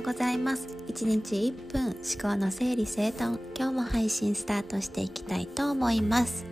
ようございます。1日1分思考の整理整頓今日も配信スタートしていきたいと思います。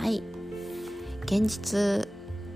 はい。現実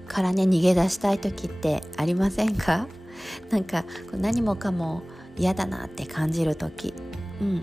からね逃げ出したい時ってありませんか？なんか何もかも嫌だなって感じる時。うん。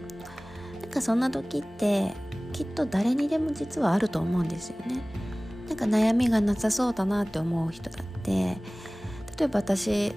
なんかそんな時ってきっと誰にでも実はあると思うんですよね。なんか悩みがなさそうだなって思う人だって例えば私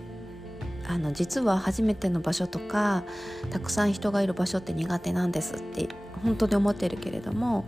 あの実は初めての場所とかたくさん人がいる場所って苦手なんですって本当に思ってるけれども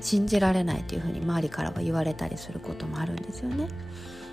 信じられないっていうふうに周りからは言われたりすることもあるんですよね。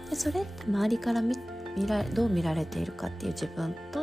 でそれって周りから見見らどう見られているかっていう自分と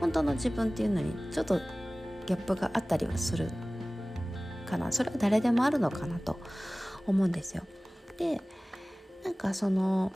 本当の自分っていうのにちょっとギャップがあったりはするかなそれは誰でもあるのかなと思うんですよ。でなんかその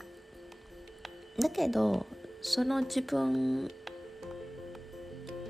だけどその自分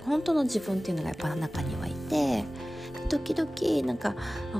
本当の自分っていうのがやっぱ中にはいて時々なんか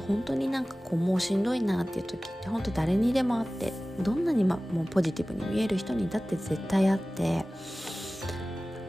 本当になんかこうもうしんどいなっていう時って本当誰にでもあってどんなに、ま、もうポジティブに見える人にだって絶対あって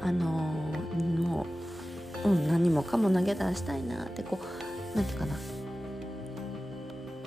あのもう、うん、何もかも投げ出したいなってこう何て言うかな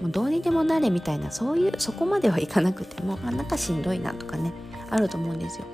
もうどうにでもなれみたいなそういうそこまではいかなくてもあなんかしんどいなとかねあると思うんですよ。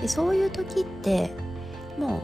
でそういう時っても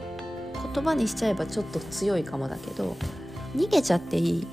う言葉にしちゃえばちょっと強いかもだけど逃げちゃっていい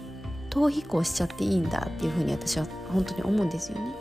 逃避行しちゃっていいんだっていうふうに私は本当に思うんですよね。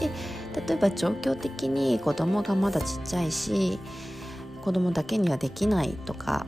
で例えば状況的に子供がまだちっちゃいし子供だけにはできないとか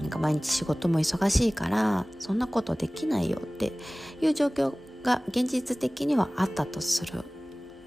なんか毎日仕事も忙しいからそんなことできないよっていう状況が現実的にはあったとする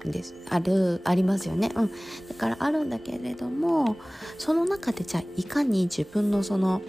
んです。あるありますよね、うん、だからあるんだけれどもその中でじゃあいかに自分のその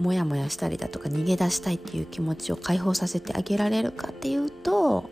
モヤモヤしたりだとか逃げ出したいっていう気持ちを解放させてあげられるかっていうと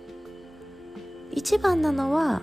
一番なのは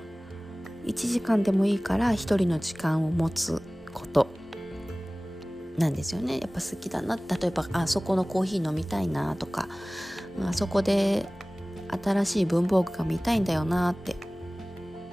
1時間でもいいから一人の時間を持つこと。なんですよね。やっぱ好きだな。例えばあそこのコーヒー飲みたいなとかあそこで新しい文房具が見たいんだよなって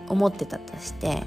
思ってたとして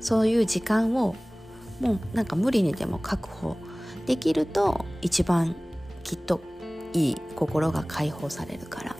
そういう時間をもうなんか無理にでも確保できると一番きっといい心が解放されるから。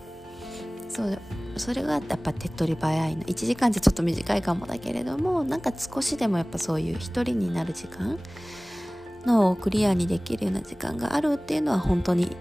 そうそれがやっぱ手っ取り早いの。1時間じゃちょっと短いかもだけれどもなんか少しでもやっぱそういう一人になる時間のをクリアにできるような時間があるっていうのは本当に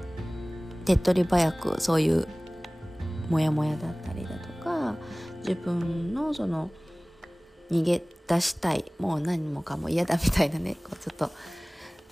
手っ取り早くそういうモヤモヤだったりだとか自分のその逃げ出したいもう何もかも嫌だみたいなねこうちょっと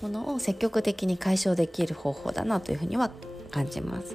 ものを積極的に解消できる方法だなというふうには感じます。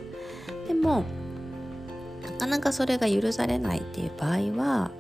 でもなかなかそれが許されないっていう場合は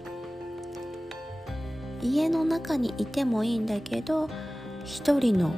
家の中にいてもいいんだけど一人の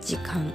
時間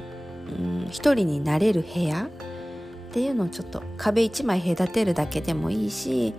一人になれる部屋っていうのをちょっと壁一枚隔てるだけでもいいし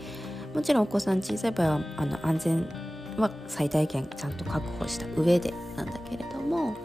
もちろんお子さん小さい場合はあの安全は最大限ちゃんと確保した上でなんだけれども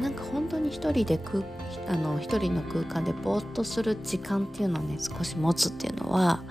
なんか本当に一人で空あの一人の空間でぼーっとする時間っていうのをね少し持つっていうのは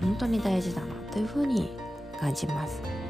本当に大事だなというふうに感じます。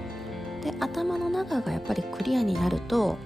で頭の中がやっぱりクリアになると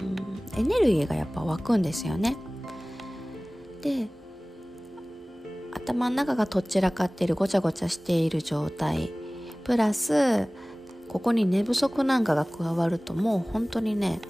うんエネルギーがやっぱ湧くんですよね。で頭の中がとっちらかっているごちゃごちゃしている状態プラスここに寝不足なんかが加わるともう本当にね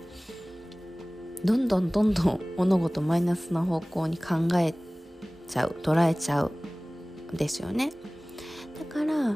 どんどんどんどん物事マイナスな方向に考えちゃう捉えちゃうんですよねだからや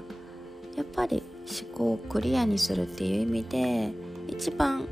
っぱり思考をクリアにするっていう意味で一番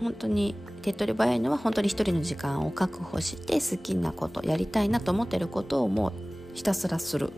本当に手っ取り早いのは本当に一人の時間を確保して好きなことやりたいなと思ってることをもうひたすらす。る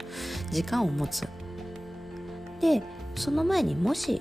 時間を持つでその前にもし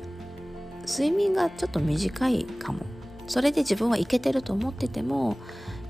睡眠がちょっと短いかも。それで自分はいけてると思ってても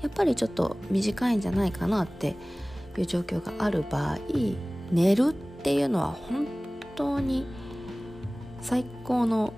やっぱりちょっと短いんじゃないかなっていう状況がある場合寝るっていうのは本当に最高の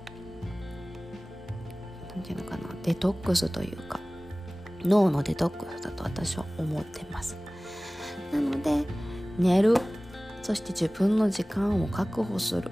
何て言うのかなデトックスというか脳のデトックスだと私は思ってます。なので寝るそして自分の時間を確保する。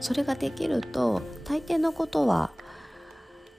それができると大抵のことは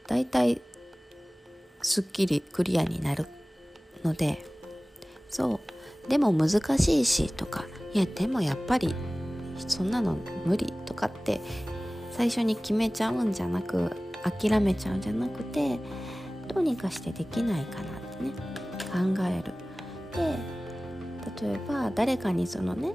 だいたいすっきりクリアになる。のでそう。でも難しいしとか。いやでもやっぱりそんなの無理。とかって最初に決めちゃうんじゃなく諦めちゃうんじゃなくてどうにかしてできないかなってね考える。で例えば誰かにそのね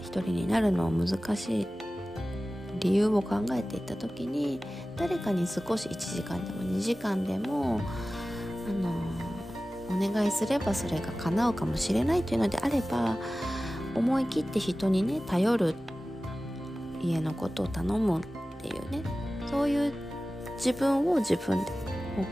一人になるの難しい理由を考えていった時に誰かに少し1時間でも2時間でもあのお願いすればそれが叶うかもしれないというのであれば思い切って人にね頼る家のことを頼むっていうね。そういう自分を自分で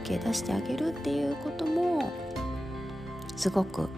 OK 出してあげるっていうこともすごく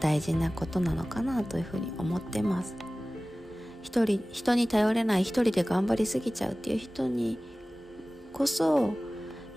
大事なことなのかなというふうに思ってます。一人人に頼れない一人で頑張りすぎちゃうっていう人にこそ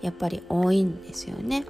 やっぱり多いんですよね。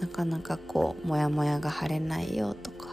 なかなかこうモヤモヤが晴れないよとか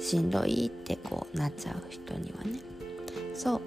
しんどいってこうなっちゃう人にはね。そう。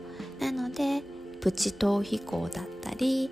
なのでプチ逃避行だったり、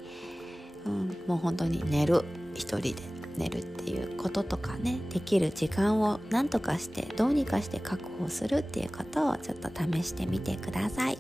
うん、もう本当に寝る一人で寝るっていうこととかねできる時間を何とかしてどうにかして確保するっていうことをちょっと試してみてください。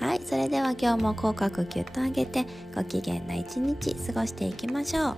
はいそれでは今日も口角ギュッと上げてご機嫌な一日過ごしていきましょう。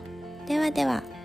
ではでは。